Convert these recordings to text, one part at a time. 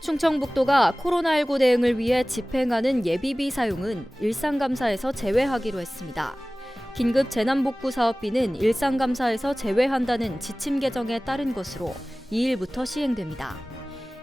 충청북도가 코로나19 대응을 위해 집행하는 예비비 사용은 일상감사에서 제외하기로 했습니다. 긴급 재난복구 사업비는 일상감사에서 제외한다는 지침 개정에 따른 것으로 2일부터 시행됩니다.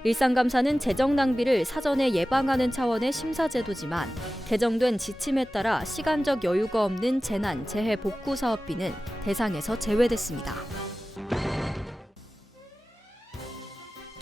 일상감사는 재정 낭비를 사전에 예방하는 차원의 심사제도지만 개정된 지침에 따라 시간적 여유가 없는 재난, 재해 복구 사업비는 대상에서 제외됐습니다.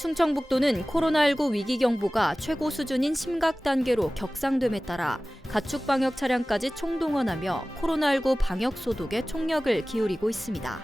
충청북도는 코로나19 위기 경보가 최고 수준인 심각 단계로 격상됨에 따라 가축 방역 차량까지 총동원하며 코로나19 방역 소독에 총력을 기울이고 있습니다.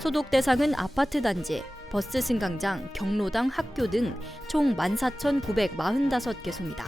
소독 대상은 아파트 단지, 버스 승강장, 경로당, 학교 등 총 14,945개소입니다.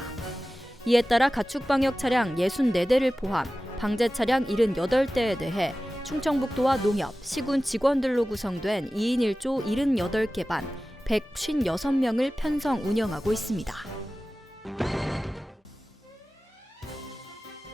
이에 따라 가축 방역 차량 64대를 포함 방제 차량 78대에 대해 충청북도와 농협, 시군 직원들로 구성된 2인 1조 78개 반 156명을 편성 운영하고 있습니다.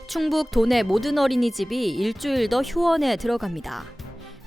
충북 도내 모든 어린이집이 일주일 더 휴원에 들어갑니다.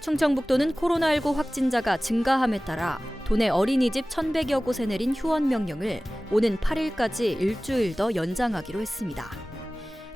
충청북도는 코로나19 확진자가 증가함에 따라 도내 어린이집 1,100여 곳에 내린 휴원 명령을 오는 8일까지 일주일 더 연장하기로 했습니다.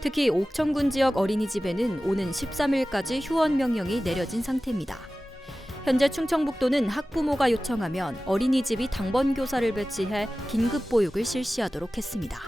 특히 옥천군 지역 어린이집에는 오는 13일까지 휴원 명령이 내려진 상태입니다. 현재 충청북도는 학부모가 요청하면 어린이집이 당번 교사를 배치해 긴급 보육을 실시하도록 했습니다.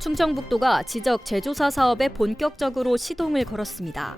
충청북도가 지적 제조사 사업에 본격적으로 시동을 걸었습니다.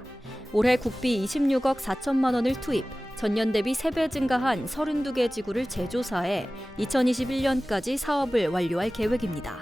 올해 국비 26억 4천만 원을 투입, 전년 대비 3배 증가한 32개 지구를 제조사해 2021년까지 사업을 완료할 계획입니다.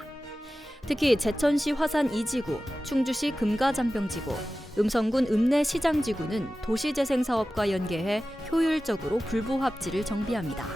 특히 제천시 화산 2지구, 충주시 금가장병지구, 음성군 읍내 시장지구는 도시재생사업과 연계해 효율적으로 불부합지를 정비합니다.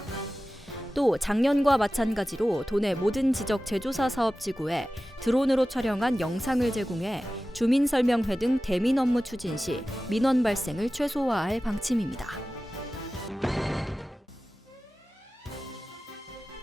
또 작년과 마찬가지로 도내 모든 지적 제조사 사업지구에 드론으로 촬영한 영상을 제공해 주민 설명회 등 대민 업무 추진 시 민원 발생을 최소화할 방침입니다.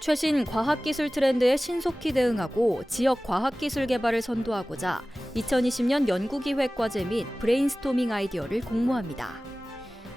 최신 과학기술 트렌드에 신속히 대응하고 지역 과학기술 개발을 선도하고자 2020년 연구기획과제 및 브레인스토밍 아이디어를 공모합니다.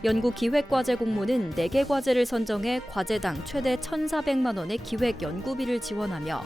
연구기획과제 공모는 4개 과제를 선정해 과제당 최대 1,400만 원의 기획 연구비를 지원하며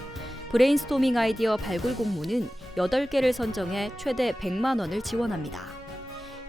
브레인스토밍 아이디어 발굴 공모는 8개를 선정해 최대 100만 원을 지원합니다.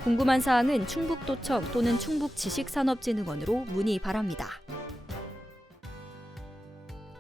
궁금한 사항은 충북도청 또는 충북지식산업진흥원으로 문의 바랍니다.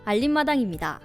알림마당입니다.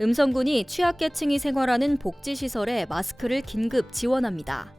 음성군이 취약계층이 생활하는 복지시설에 마스크를 긴급 지원합니다.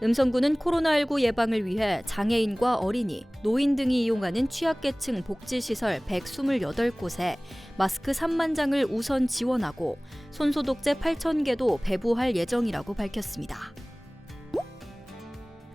음성군은 코로나19 예방을 위해 장애인과 어린이, 노인 등이 이용하는 취약계층 복지시설 128곳에 마스크 3만 장을 우선 지원하고 손소독제 8,000개도 배부할 예정이라고 밝혔습니다.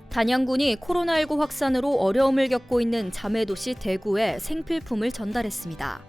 단양군이 코로나19 확산으로 어려움을 겪고 있는 자매도시 대구에 생필품을 전달했습니다.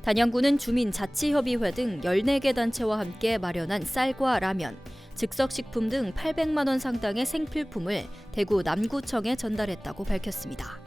단양군은 주민 자치협의회 등 14개 단체와 함께 마련한 쌀과 라면, 즉석식품 등 800만 원 상당의 생필품을 대구 남구청에 전달했다고 밝혔습니다.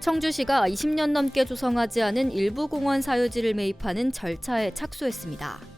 청주시가 20년 넘게 조성하지 않은 일부 공원 사유지를 매입하는 절차에 착수했습니다.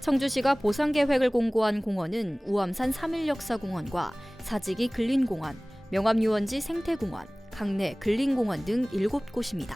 청주시가 보상 계획을 공고한 공원은 우암산 3.1역사공원과 사직이 근린공원, 명암유원지 생태공원, 강내 근린공원 등 7곳입니다.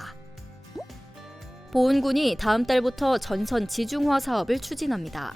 보은군이 다음 달부터 전선 지중화 사업을 추진합니다.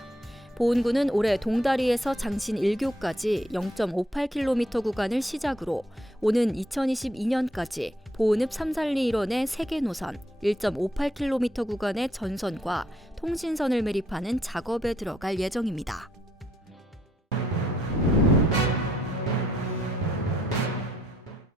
보은군은 올해 동다리에서 장신 1교까지 0.58km 구간을 시작으로 오는 2022년까지 보은읍 삼산리 일원의 세개 노선 1.58km 구간의 전선과 통신선을 매립하는 작업에 들어갈 예정입니다.